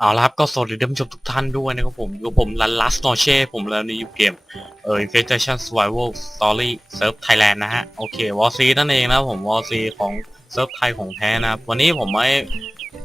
เอาละครับก็สวัสดีท่านผู้ชมทุกท่านด้วยนะครับผมอยู่ผมลันลัสโนเช่ผมแล้วในอยู่เกมเอ่อ Infestation Survival Story Surf Thailand นะฮะ โอเควอซีนั่นเองนะผมวอซีของเซิร์ฟไทยของแท้นะครับ วันนี้ผมไม่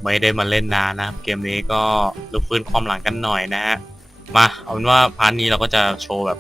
ไม่ได้มาเล่นนานนะครับ เกมนี้ก็รื้อฟื้นความหลังกันหน่อยนะฮะ มาเอาเป็นว่าพาร์ทนี้เราก็จะโชว์แบบ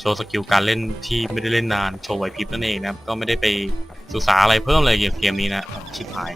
โชว์สกิลการเล่นที่ไม่ได้เล่นนานโชว์ไหวพริบนั่นเองนะครับก็ไม่ได้ไปศึกษาอะไรเพิ่มเลยเกี่ยวกับเกมนี้นะชิบหาย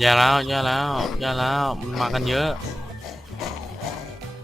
อย่าแล้วอย่าแล้วอย่าแล้วมันมากันเยอะ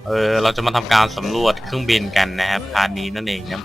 เออเราจะมาทำการสำรวจเครื่องบินกันนะครับพาร์ทนี้นั่นเองนะ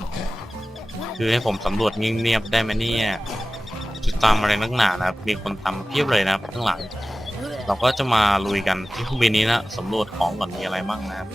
คือให้ผมสำรวจเงียบๆได้ไหมเนี่ยจะตามอะไรนักหนานะครับมีคนตามเพียบเลยนะครับข้างหลัง เราก็จะมาลุยกันที่เครื่องบินนี้นะสำรวจของก่อนมีอะไรบ้างนะครับ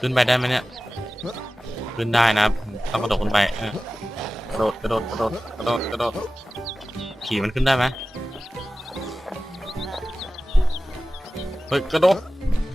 ขึ้นไปได้ไหมเนี่ย ขึ้นได้นะครับต้องกระโดดขึ้นไปกระโดดกระโดดกระโดดกระโดดกระโดด ขี่มันขึ้นได้ไหมเฮ้ยกระโดด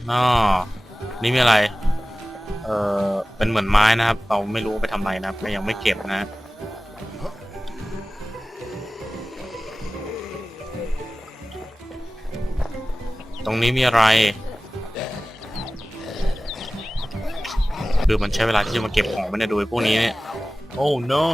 น่อนี่มีอะไร เออเป็นเหมือนไม้นะครับ เราไม่รู้ว่าไปทำอะไรนะครับยังไม่เก็บนะ ตรงนี้มีอะไร คือมันใช้เวลาที่จะมาเก็บของไม่ได้ดูไอ้พวกนี้เนี่ย โอ้ no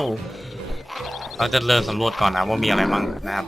เราจะเริ่มสำรวจก่อนนะว่ามีอะไรบ้างนะครับ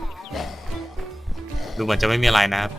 ดูเหมือนจะไม่มีอะไรนะครับ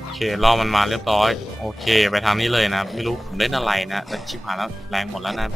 โอเคล่อมันมาเรียบร้อย โอเค ไปทางนี้เลยนะครับ ไม่รู้ผมเล่นอะไรนะแต่ชิบหายแล้วแรงหมดแล้วนะ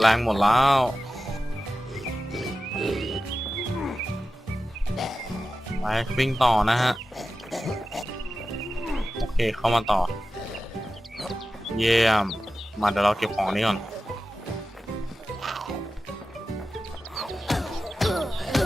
แรงหมดแล้ว ไปวิ่งต่อนะฮะ โอเคเข้ามาต่อ เยี่ยม มาเดี๋ยวเราเก็บของนี้ก่อน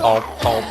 ตบตบ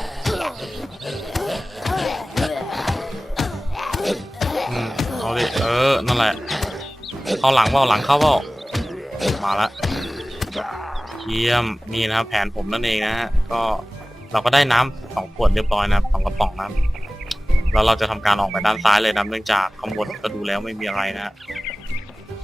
อืมเอาดิ เออ นั่นแหละ เข้าหลังเปล่าหลังเข้าเปล่ามาละ เยี่ยม นี่นะครับแผนผมนั่นเองนะฮะ ก็ เราก็ได้น้ำสองขวดเรียบร้อยนะครับสองกระป๋องน้ำแล้วเราจะทำการออกไปด้านซ้ายเลยนะเนื่องจากข้างบนก็ดูแล้วไม่มีอะไรนะฮะ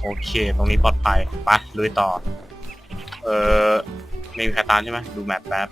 โอเค ตรงนี้ปลอดภัยไปลุยต่อ เออไม่มีใครตามใช่ไหมดูแมปแป๊บ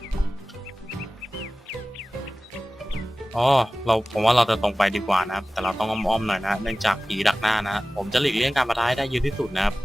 อ๋อเราผมว่าเราจะตรงไปดีกว่านะครับ แต่เราต้องอ้อมๆหน่อยนะเนื่องจากผีดักหน้านะ ผมจะหลีกเลี่ยงการประทะให้ได้เยอะที่สุดนะครับ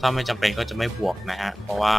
ถ้าไม่จำเป็นก็จะไม่บวกนะฮะ เพราะว่า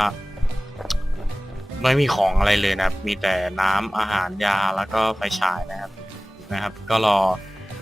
ไม่มีของอะไรเลยนะครับ มีแต่น้ำอาหารยาแล้วก็ไฟฉายนะครับนะครับ ก็รอ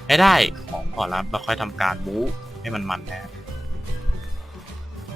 ให้ได้ของก่อนแล้วเราค่อยทำการบู๊ให้มันมันนะฮะ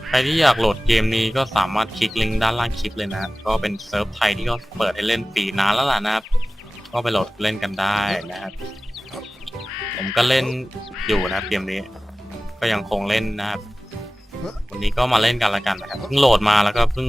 ใครที่อยากโหลดเกมนี้ก็สามารถคลิกลิงก์ด้านล่างคลิปเลยนะก็เป็นเซิร์ฟไทยที่ก็เปิดให้เล่นฟรีนานแล้วล่ะนะครับ ก็ไปโหลดเล่นกันได้นะครับ ผมก็เล่นอยู่นะครับเกมนี้ ก็ยังคงเล่นนะครับ วันนี้ก็มาเล่นกันละกันนะครับเพิ่งโหลดมาแล้วก็เพิ่ง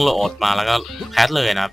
โหลดมาแล้วก็แพทเลยนะครับ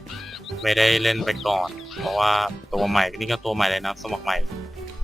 ไม่ได้เล่นไปก่อน เพราะว่าตัวใหม่นี่ก็ตัวใหม่เลยนะสมัครใหม่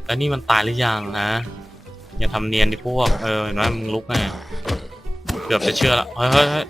แล้วนี่มันตายหรือยังนะอย่าทำเนียนดิพวกเออเห็นไหมมึงลุกไงเกือบจะเชื่อล้วเฮ้ยเฮ้ยเฮ้ย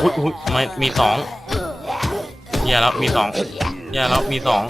อุ้ยอุ้ยไม่มีสองแย่แล้วมีสองแย่แล้วมีสอง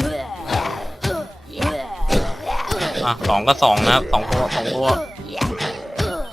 อะสองก็สองนะสองตัวสองตัว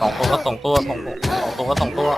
สองตัวก็สองตัวสองตัวสองตัวก็สองตัว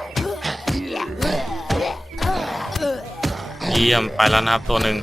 เยี่ยมไปแล้วนะครับตัวหนึ่ง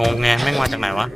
งงไงแม่งมาจากไหนวะ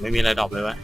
ไม่มีอะไรดรอปเลยวะ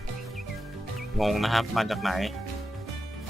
งงนะครับ มาจากไหน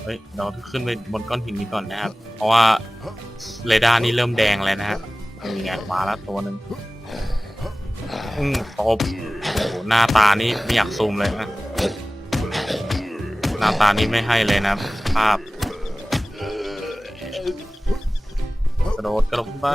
เฮ้ยเราขึ้นไปบนก้อนหินนี้ก่อนนะครับ เพราะว่าเรดาร์นี่เริ่มแดงแล้วนะฮะนี่ไงมาแล้วตัวหนึ่งอืมตบโอ้โหหน้าตานี่ไม่อยากซูมเลยนะหน้าตานี้ไม่ให้เลยนะภาพกระโดดกระโดดไป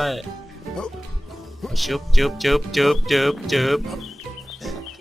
ชึบจึบจึบจึบจึบจึบ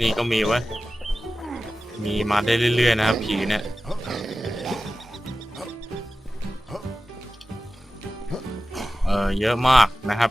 นี่ก็มีว้ยมีมาได้เรื่อยๆนะครับผีเนี่ยเออเยอะมากนะครับ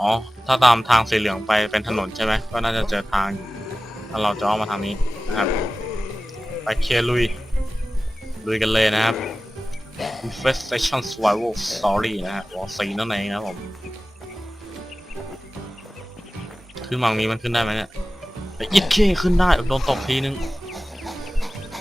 อ๋อ ถ้าตามทางสีเหลืองไปเป็นถนนใช่ไหม ก็น่าจะเจอทาง ถ้าเราจะอ้อมมาทางนี้นะครับ ไปเคลุย ลุยกันเลยนะครับ Infestation Survival Story นะฮะวอซีนั่นเองนะผม ขึ้นมาตรงนี้มันขึ้นได้ไหมเนี่ยแต่ยิดเคขึ้นได้โดนตกทีนึง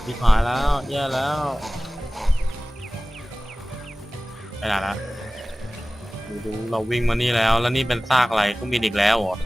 ที่หายแล้วแย่แล้วไปไหนละดูดูเราวิ่งมานี่แล้ว แล้วนี่เป็นซากอะไรเครื่องบินอีกแล้วเหรอ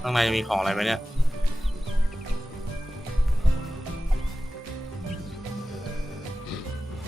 ข้างในมีของอะไรไหมเนี่ย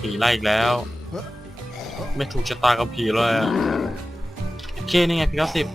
ผีไล่อีกแล้ว ไม่ถูกชะตากับผีเลยอะโอเคนี่ไงพีเก้าสิบ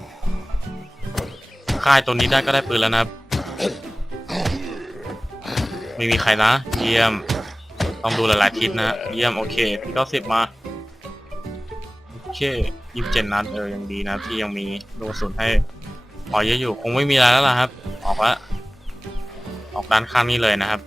ค่ายตัวนี้ได้ก็ได้ปืนแล้วนะครับ ไม่มีใครนะ เยี่ยม ต้องดูหลายๆทิศนะ เยี่ยม โอเค พีเก้าสิบมา โอเคยี่สิบเจ็ดนัดเออยังดีนะที่ยังมีลูกกระสุนให้พอเยอะอยู่คงไม่มีอะไรแล้วล่ะครับ ออกละออกด้านข้างนี้เลยนะครับ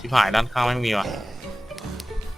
ที่ผ่ายด้านข้างไม่มีว่ะ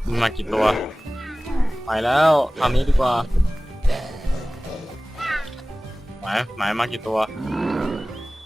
มันมากี่ตัว ไปแล้วทำนี้ดีกว่า หมายหมายมากี่ตัว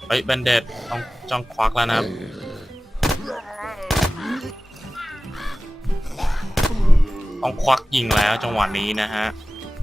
เฮ้ยแบนเดดต้องจ้องควักแล้วนะครับต้องควักยิงแล้วจังหวะนี้นะฮะ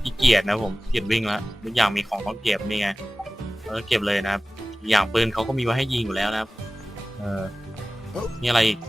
ขี้เกียจนะผมขี้เกียจวิ่งแล้วทุกอย่างมีของต้องเก็บนี่ไงเออเก็บเลยนะครับอีกอย่างปืนเขาก็มีไว้ให้ยิงอยู่แล้วนะครับ เออนี่อะไรอีก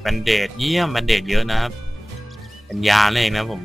แบนเดดเยี่ยมแบนเดดเยอะนะครับ เป็นยาเองนะผม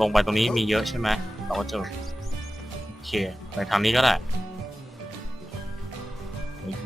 ลงไปตรงนี้มีเยอะใช่ไหมเราก็จะโอเคไปทางนี้ก็ได้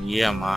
เยี่ยมมา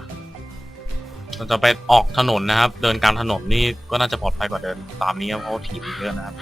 เราจะไปออกถนนนะครับ เดินกลารถนนนี่ก็น่าจะปลอดภัยกว่าเดินตามนี้เพราะถีบมันเยอะนะครับ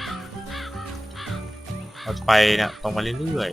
เราจะไปเนี่ยตรงไปเรื่อย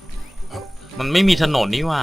ๆ มันไม่มีถนนนี่ว่า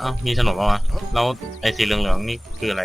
อ้าวมีถนนปะวะแล้วไอ้สีเหลืองๆนี่คืออะไร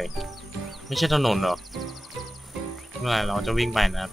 ไม่ใช่ถนนเหรอ ไม่เป็นไรเราจะวิ่งไปนะครับ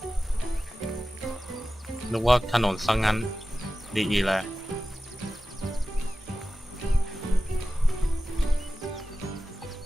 นึกว่าถนนซะงงั้น ดีๆเลย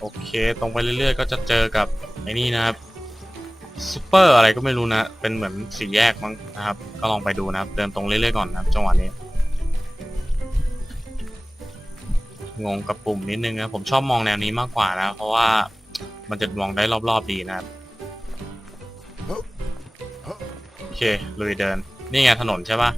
โอเค ตรงไปเรื่อยๆ ก็จะเจอกับไอ้นี่นะครับซูเปอร์อะไรก็ไม่รู้นะ เป็นเหมือนสี่แยกมั้งนะครับ ก็ลองไปดูนะครับ เดินตรงเรื่อยๆก่อนนะครับ จังหวะนี้ งงกับปุ่มนิดนึงนะ ผมชอบมองแนวนี้มากกว่านะ เพราะว่ามันจะมองได้รอบๆดีนะครับ โอเค ลุยเดิน นี่ไงถนนใช่ปะ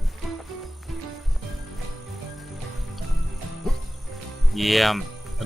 เยี่ยม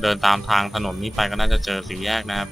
เดินตามทางถนนนี้ไปก็น่าจะเจอสี่แยกนะครับ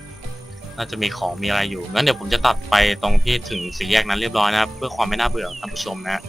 น่าจะมีของมีอะไรอยู่ งั้นเดี๋ยวผมจะตัดไปตรงที่ถึงสี่แยกนั้นเรียบร้อยนะครับ เพื่อความไม่น่าเบื่อท่านผู้ชมนะ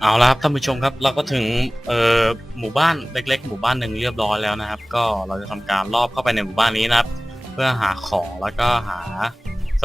เอาละครับท่านผู้ชมครับ เราก็ถึงเอ่อหมู่บ้านเล็ก ๆ หมู่บ้านหนึ่งเรียบร้อยแล้วนะครับ ก็เราจะทำการลอบเข้าไปในหมู่บ้านนี้นะครับ เพื่อหาของแล้วก็หา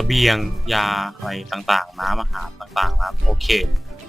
เบียงยาอะไรต่างๆ น้ำอาหารต่างๆนะครับโอเค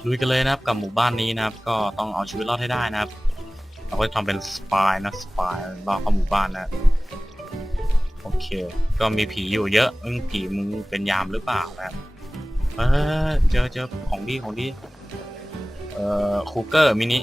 ลุยกันเลยนะครับกับหมู่บ้านนี้นะครับ ก็ต้องเอาชีวิตรอดให้ได้นะครับ เราก็จะทำเป็นสปายนะสปายรอดเข้าหมู่บ้านนะโอเค ก็มีผีอยู่เยอะมึงผีมึงเป็นยามหรือเปล่านะเออเจอเจอของดีของดีเอ่อคูเกอร์มินิ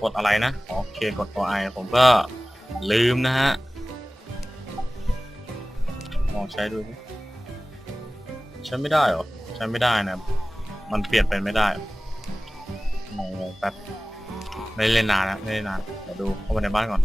กดอะไรนะ โอเคกดตัวไอผมก็ลืมนะฮะ องใช้ดูสิใช้ไม่ได้หรอ ใช้ไม่ได้นะ มันเปลี่ยนเป็นไม่ได้งงๆแป๊บไม่เล่นนานนะไม่ได้นนานเดี๋ยวดูเข้าไปในบ้านก่อน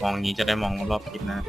มองงนี้จะได้มองรอบๆทิศนะ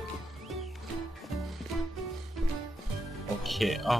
โอเคอ๋อ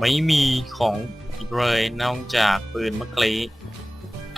ไม่มีของอีกเลยนอกจากปืนเมื่อกี้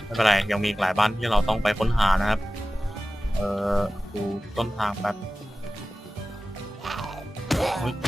ไม่เป็นไรยังมีอีกหลายบ้านที่เราต้องไปค้นหานะครับ เอ่อดูต้นทางแป๊บ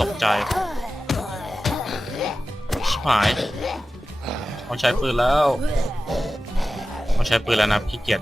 ตกใจชิบหายเขาใช้ปืนแล้วเขาใช้ปืนแล้วนะขี้เกียจ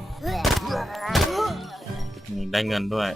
นี่ได้เงินด้วย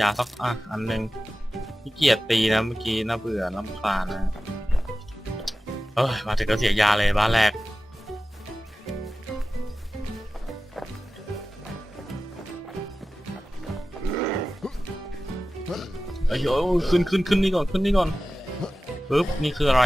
ยาสักอะอันหนึ่งขี้เกียจตีนะเมื่อกี้น่าเบื่อน้ำคลานนะเอ้ยมาถึงก็เสียยาเลยบ้านแรก เยโอ้ยขึ้นขึ้นขึ้นนี่ก่อนขึ้นนี่ก่อนปึ๊บนี่คืออะไร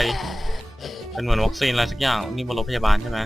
เป็นเหมือนวัคซีนอะไรสักอย่างนี่บนรถพยาบาลใช่ไหม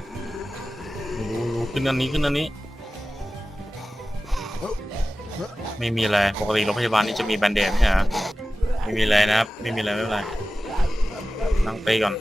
ดูดูขึ้นอันนี้ขึ้นอันนี้ ไม่มีอะไรปกติรถพยาบาลนี่จะมีแบนเดดใช่ไหมไม่มีอะไรนะครับ ไม่มีอะไรไม่เป็นไรนั่งตีก่อน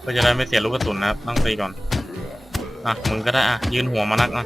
เพื่อจะได้ไม่เสียลูกกระสุนนะครับนั่งตีก่อนอะมึงก็ได้อะยืนหัวมานักอะ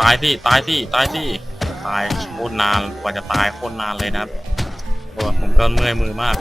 ตายที่ตายที่ตายที่ตายโคตรนานกว่าจะตายโคตรนานเลยนะครับผมก็เมื่อยมือมาก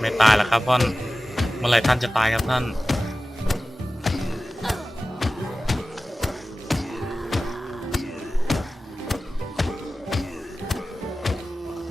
ไม่ตายแล้วครับท่านเมื่อไรท่านจะตายครับท่าน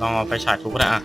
ลองเอาไปฉายทุกข์ก็ได้อะ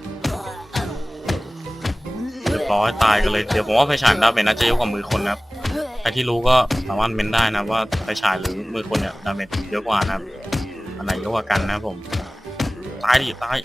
ร้อยตายกันเลยเดี๋ยวผมว่าไฟฉายดาเมจน่าจะเยอะกว่ามือคนนะครับใครที่รู้ก็สามารถเมนได้นะว่าไฟฉายหรือมือคนเนี่ยดาเมจเยอะกว่านะครับอันไหนเยอะกว่ากันนะผมตายดิตาย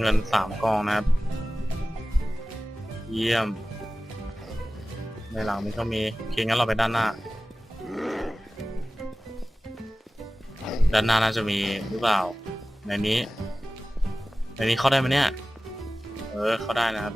เงินสามกองนะครับ เยี่ยม ในหลังนี้ก็มีโอเคงั้นเราไปด้านหน้า ด้านหน้าน่าจะมีหรือเปล่า ในนี้ ในนี้เข้าได้ไหมเนี่ย เออ เข้าได้นะครับ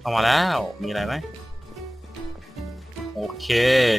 เข้ามาแล้ว มีอะไรไหม โอเค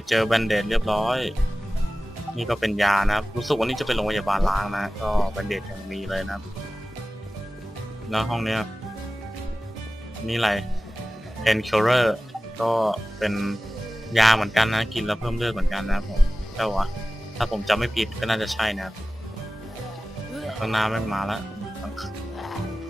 เจอแบนเดดเรียบร้อย นี่ก็เป็นยานะครับ รู้สึกว่านี่จะเป็นโรงพยาบาลล้างนะ ก็แบนเดดยังมีเลยนะครับ แล้วห้องเนี้ย นี่อะไร painkiller ก็เป็นยาเหมือนกันนะ กินแล้วเพิ่มเลือดเหมือนกันนะครับผมใช่ปะถ้าผมจำไม่ผิดก็น่าจะใช่นะครับ ข้างหน้าไม่งมาแล้ว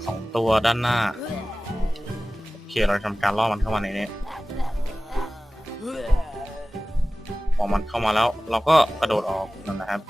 สองตัวด้านหน้าโอเคเราทำการล่อมันเข้ามาในนี้พอมันเข้ามาแล้ว เราก็กระโดดออกนั่นนะครับ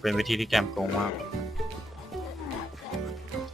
เป็นวิธีที่แกมโกงมาก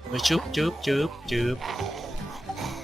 เฮ้ยจุ๊บจุ๊บจุ๊บจุ๊บ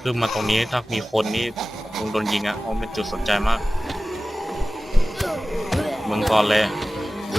คือมาตรงนี้ถ้ามีคนนี่คงโดนยิงอะเพราะเป็นจุดสนใจมากมึงก่อนเลย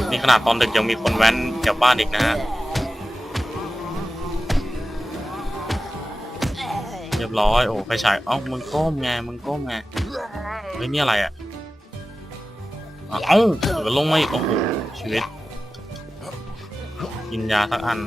นี่ขนาดตอนดึกยังมีคนแว้นแถวบ้านอีกนะฮะ ยบร้อยโอ้ไฟฉายเอ้ามึงก้มไงมึงก้มไงเฮ้ยนี่อะไรอะเอ้าเดี๋ยวลงมาอีกโอ้โหชีวิต กินยาสักอัน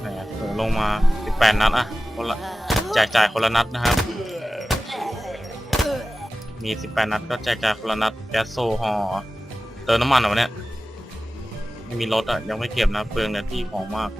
ไหนอะเดี๋ยวลงมาสิบแปดนัดอะคนละแจกจ่ายคนละนัดนะครับ มีสิบแปดนัดก็แจกจ่ายคนละนัดแก๊สโซฮอเติมน้ำมันเหรอเนี่ยไม่มีรถอะยังไม่เก็บนะเปลืองเนื้อที่ของมาก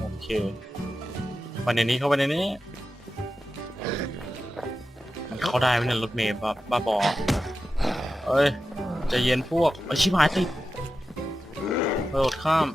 โอเค ไปในนี้เข้าไปในนี้ มันเข้าได้ไหมเนี่ยรถเมย์บ้าบ้าบอเอ้ยใจะเย็นพวกไอชิบหายติดกระโดดข้าม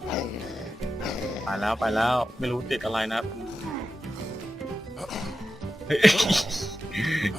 ไปแล้วไปแล้วไม่รู้ติดอะไรนะ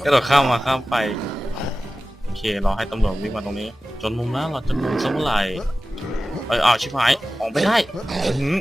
กระโดดข้ามมาข้ามไปโอเครอให้ตำรวจวิ่งมาตรงนี้ จนมุมแล้วเราจะมุมสักเมื่อไหร่เอ้ยอ้าวชิบหายออกไม่ได้ออหือ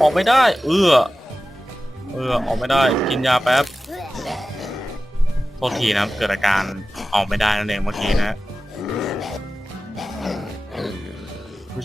ออกไม่ได้ เอื้อ เออออกไม่ได้กินยาแป๊บโทษทีนะเกิดอาการออกไม่ได้นั่นเองเมื่อกี้นะ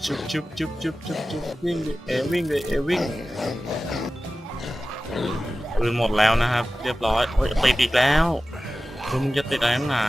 ชุบชุบชุบชุบชุบชุบวิ่งดิเอวิ่งดิเอวิ่งปืนหมดแล้วนะครับ เรียบร้อยโอ้ยติดอีกแล้วคือมึงจะติดอะไรนักหนา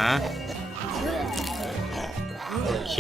โอเค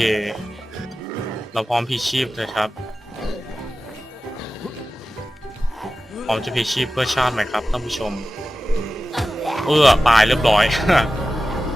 เราพร้อมพีชีพเลยครับ พร้อมจะพีชีพเพื่อชาติไหมครับท่านผู้ชม เออตายเรียบร้อย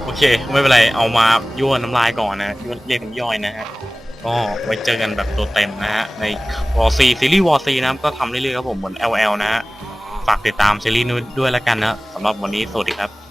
โอเค ไม่เป็นไร เอามายั่วน้ำลายก่อนนะยั่วเรียกน้ำย่อยนะฮะ ก็ไว้เจอกันแบบตัวเต็มนะฮะ ในวอร์ซีซีรีส์วอร์ซีนะครับก็ทำเรื่อยๆครับผมเหมือน LL นะฮะ ฝากติดตามซีรีส์นู้นด้วยแล้วกันนะสำหรับวันนี้สวัสดีครับ